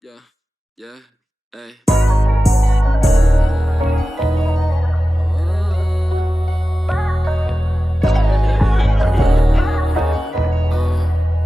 Yeah, yeah, ay.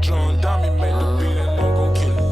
John Dummy made the beat and I'm gon' kill it.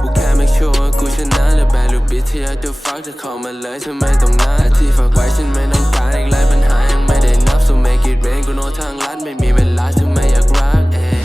กูแค่ไม่ชัวร์ว่ากูชนะหรือแพ้ลูกบิดที่อยากจะฟักจะเข้ามาเลยทำไมต้องนัดที่ฝากไว้ฉันไม่ต้องการอีกหลายปัญหายังไม่ได้นับ so make it rain กูโน้ทางลัดไม่มีเวลาทำไมอยากรักเอง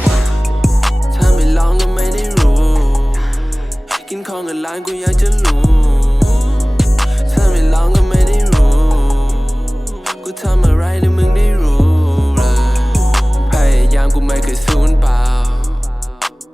ถ้าไม่ลองก็ ล้านกูอยากจะรู้ถ้าไม่ลองก็ไม่ได้รู้ กูทำอะไรให้มึงได้รู้เลยพยายามกูไม่เคยสูญเปล่า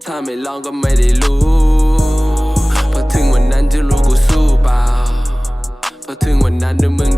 ถ้าไม่ลองก็ไม่ได้รู้พอถึงวันนั้นจะรู้กูสู้เปล่าพอถึงวันนั้นเดี๋ยมึง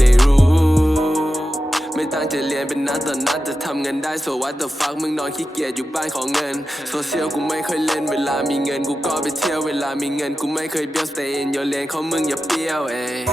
เป็นนัดต่อนัดแต่ทำเงินได้ so what the fuck มึงนอนขี้เกียจอยู่บ้านของเงินโซเชียลกูไม่เคยเล่นเวลามีเงินกูก็ไปเที่ยวเวลามีเงินกูไม่เคยเบี้ยว stay in your lane ของมึงอย่าเปรี้ยวเอง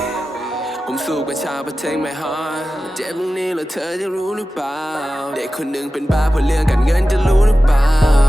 ผมสู้กับชาวประเทศไม่ฮอนเจ็บตรงนี้แล้วเธอจะรู้หรือเปล่า เด็กคนหนึ่งเป็นบ้าเพราะเรื่องการเงินจะรู้หรือเปล่า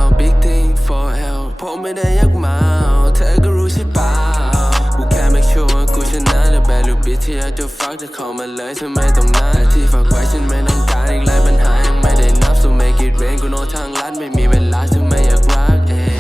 ที่จะดูฟักจะเข้ามาเลยทำไมต้องนั้าที่ฝากไว้ฉันไม่ต้องการอีกหลายปัญหายังไม่ได้นับ so make it rain กูโนทางลัดไม่มีเวลาทำไมอยากรักเอง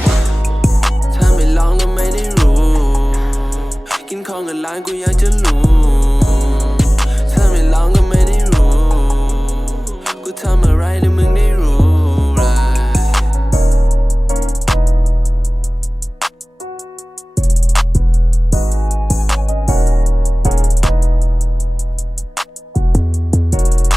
ถ้าไม่ลองก็ไม่ได้รู้ กินของเงินล้านกูอยากจะรู้ถ้าไม่ลองก็ไม่ได้